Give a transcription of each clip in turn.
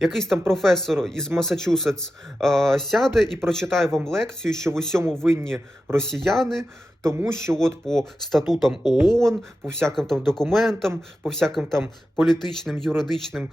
Якийсь там професор із Масачусетс е, сяде і прочитає вам лекцію, що в усьому винні росіяни, тому що от по статутам ООН, по всяким там документам, по всяким там політичним, юридичним е,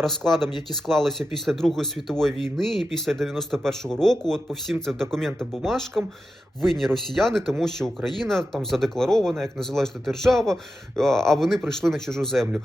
розкладам, які склалися після Другої світової війни і після 91-го року, от по всім цим документам, бумажкам, винні росіяни, тому що Україна там задекларована як незалежна держава, е, а вони прийшли на чужу землю.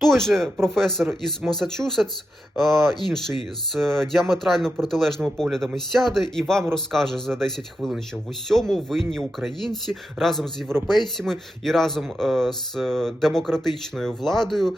Той же професор із Масачусетс, е, інший з е, діаметрально протилежними поглядами сяде і вам розкаже за 10 хвилин, що в усьому винні українці разом з європейцями і разом е, з демократичною владою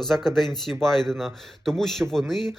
за каденції Байдена, тому що вони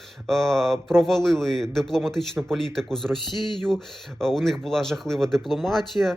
провалили дипломатичну політику з Росією. У них була жахлива дипломатія,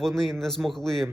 вони не змогли.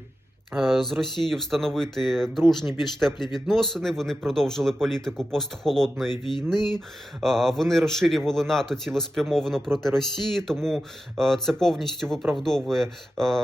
Е, З Росією встановити дружні більш теплі відносини. Вони продовжили політику постхолодної війни. е, Вони розширювали НАТО цілеспрямовано проти Росії, тому е, це повністю виправдовує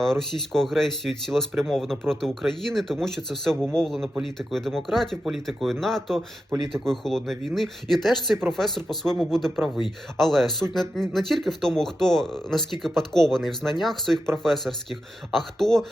російську агресію цілеспрямовано проти України, тому що це все обумовлено політикою демократів, політикою НАТО, політикою холодної війни. І теж цей професор по-своєму буде правий. Але суть не, не тільки в тому, хто наскільки подкований в знаннях своїх професорських, а хто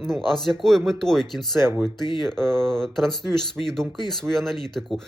ну а з якою метою кінцевою ти е, транслюєш свої думки і свою аналітику.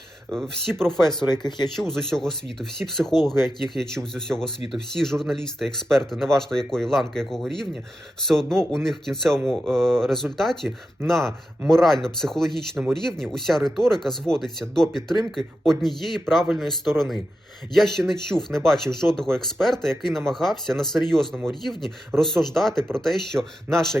Е, Всі професори, яких я чув з усього світу, всі психологи, яких я чув з усього світу, всі журналісти, експерти, неважно якої ланки, якого рівня, все одно у них в кінцевому е, результаті на морально-психологічному рівні уся риторика зводиться до підтримки однієї правильної сторони. Я ще не чув, не бачив жодного експерта, який намагався на серйозному рівні розсуждати про те, що наша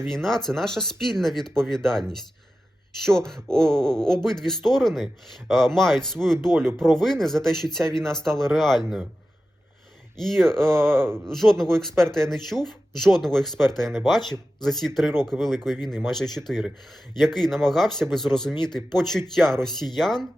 війна це наша спільна відповідальність. Що обидві сторони е, мають свою долю провини за те, що ця війна стала реальною. І е, жодного експерта я не чув, жодного експерта я не бачив за ці три роки Великої війни, майже чотири, який намагався би зрозуміти почуття росіян,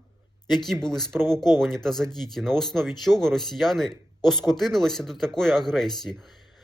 які були спровоковані та задіті, на основі чого росіяни оскотинилися до такої агресії.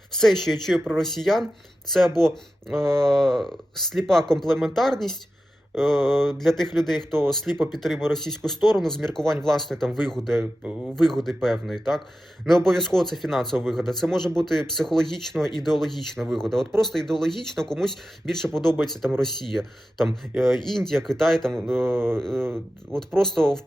Все, що я чую про росіян, це або е, сліпа комплементарність е, для тих людей, хто сліпо підтримує російську сторону з міркувань власної там вигоди, вигоди певної, так не обов'язково це фінансова вигода. Це може бути психологічно ідеологічна вигода. От просто ідеологічно комусь більше подобається там Росія, там е, Індія, Китай, там е, е, от просто в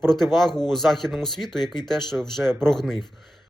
противагу західному світу, який теж вже прогнив.